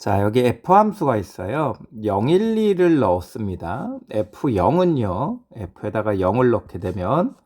자, 여기 f 함수가 있어요. 0, 1, 2를 넣었습니다. f0은요, f에다가 0을 넣게 되면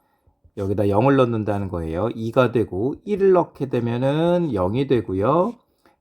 여기다 0을 넣는다는 거예요. 2가 되고 1을 넣게 되면은 0이 되고요.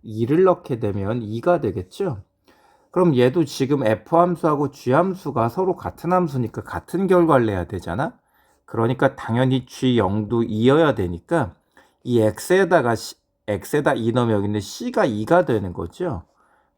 2를 넣게 되면 2가 되겠죠. 그럼 얘도 지금 f 함수하고 g 함수가 서로 같은 함수니까 같은 결과를 내야 되잖아. 그러니까 당연히 g0도 2여야 되니까 이 x에다가 시- x에다 2 넣으면 여기 있는 c가 2가 되는 거죠.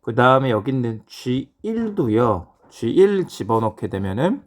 그 다음에 여기 있는 G1도요. G1 집어넣게 되면은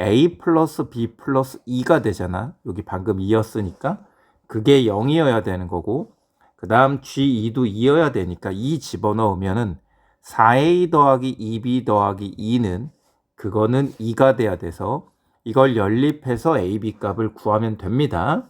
A 플러스 B 플러스 2가 되잖아. 여기 방금 2였으니까. 그게 0이어야 되는 거고. 그 다음 G2도 2여야 되니까 2 집어넣으면은 4A 더하기 2B 더하기 2는 그거는 2가 돼야 돼서 이걸 연립해서 AB 값을 구하면 됩니다.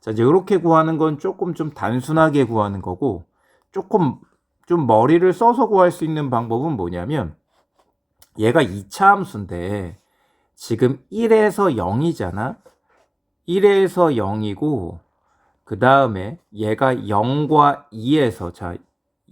자, 이제 이렇게 구하는 건 조금 좀 단순하게 구하는 거고 조금 좀 머리를 써서 구할 수 있는 방법은 뭐냐면 얘가 2차 함수인데 지금 1에서 0이잖아. 1에서 0이고 그 다음에 얘가 0과 2에서 자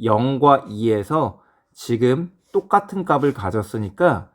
0과 2에서 지금 똑같은 값을 가졌으니까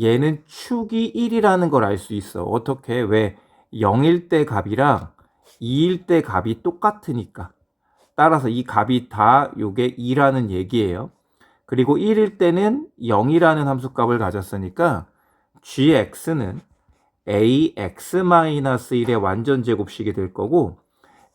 얘는 축이 1이라는 걸 알 수 있어. 어떻게? 왜 0일 때 값이랑 2일 때 값이 똑같으니까. 따라서 이 값이 다 요게 2라는 얘기예요. 그리고 1일 때는 0이라는 함수값을 가졌으니까 gx는 ax-1의 완전 제곱식이 될 거고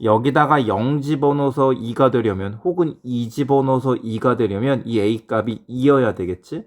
여기다가 0 집어넣어서 2가 되려면 혹은 2 집어넣어서 2가 되려면 이 a 값이 2여야 되겠지?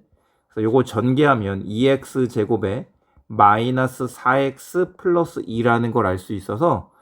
그래서 요거 전개하면 2x 제곱에 마이너스 4x 플러스 2라는 걸 알 수 있어서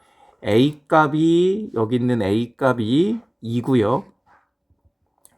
a 값이 여기 있는 a 값이 2고요.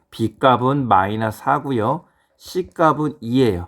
b 값은 마이너스 4고요. c 값은 2예요.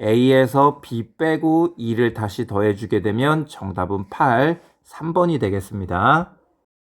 a에서 b 빼고 2를 다시 더해주게 되면 정답은 8, 3번이 되겠습니다.